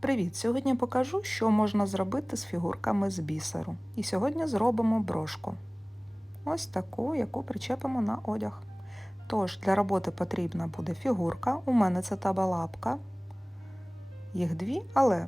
Привіт! Сьогодні покажу, що можна зробити з фігурками з бісеру. І сьогодні зробимо брошку. Ось таку, яку причепимо на одяг. Тож, для роботи потрібна буде фігурка. У мене це табалапка. Їх дві, але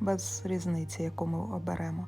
без різниці, яку ми оберемо.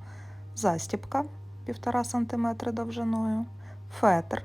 Застіпка 1,5 см довжиною, фетр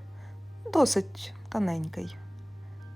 досить тоненький.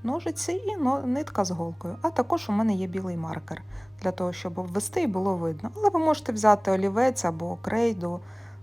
Ножиці і нитка з голкою. А також у мене є білий маркер для того, щоб обвести і було видно. Але ви можете взяти олівець або крейду.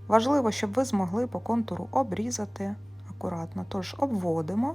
Важливо, щоб ви змогли по контуру обрізати акуратно. Тож обводимо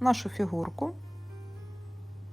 нашу фігурку,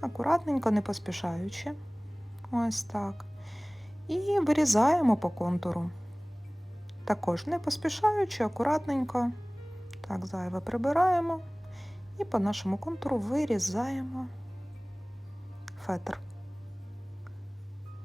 акуратненько, не поспішаючи. Ось так. І вирізаємо по контуру. Також не поспішаючи, акуратненько. Так, зайве прибираємо. І по нашому контуру вирізаємо фетр.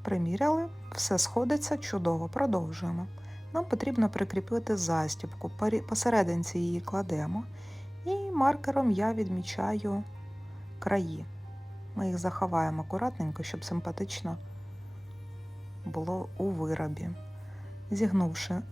Приміряли, все сходиться чудово, продовжуємо. Нам потрібно прикріпити застібку, посерединці її кладемо, і маркером я відмічаю краї. Ми їх заховаємо акуратненько, щоб симпатично було у виробі. Зігнувши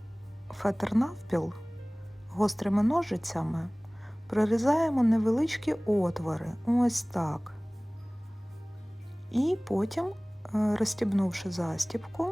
фетр навпіл гострими ножицями, прорізаємо невеличкі отвори, ось так. І потім, розстібнувши застібку,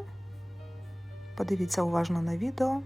подивіться уважно на відео,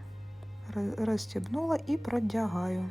розстібнула і продягаю.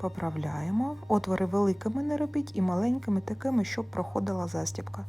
Поправляємо. Отвори великими не робіть і маленькими такими, щоб проходила застібка.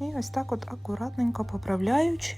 І ось так от акуратненько поправляючи,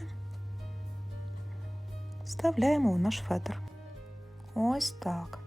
вставляємо у наш фетр. Ось так.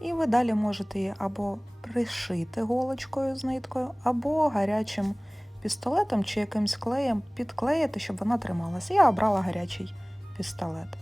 І ви далі можете її або пришити голочкою з ниткою, або гарячим пістолетом чи якимсь клеєм підклеїти, щоб вона трималася. Я обрала гарячий пістолет.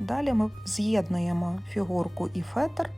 Далі ми з'єднуємо фігурку і фетр,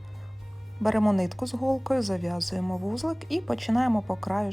беремо нитку з голкою, зав'язуємо вузлик і починаємо по краю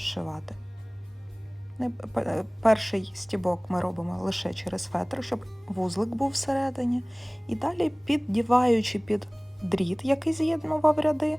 Перший стібок ми робимо лише через фетр, щоб вузлик був всередині. І далі, піддіваючи під дріт, який з'єднував ряди,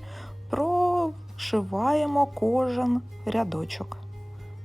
прошиваємо кожен рядочок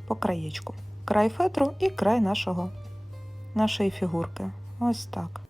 по краєчку. Край фетру і край нашого, нашої фігурки. Ось так.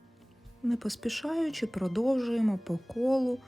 Не поспішаючи, продовжуємо по колу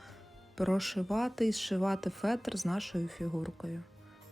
прошивати і зшивати фетр з нашою фігуркою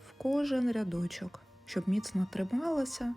в кожен рядочок щоб міцно трималася,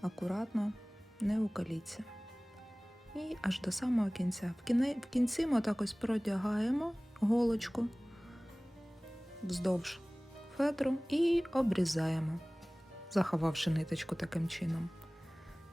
акуратно не укаліться. І аж до самого кінця. В кінці ми так ось продягаємо голочку вздовж фетру і обрізаємо, заховавши ниточку таким чином.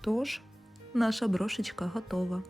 Тож, наша брошечка готова.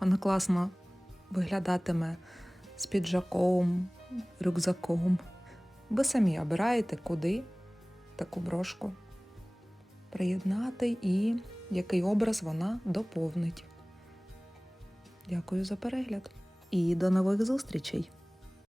Вона класно виглядатиме з піджаком, рюкзаком. Ви самі обираєте, куди таку брошку приєднати і який образ вона доповнить. Дякую за перегляд і до нових зустрічей!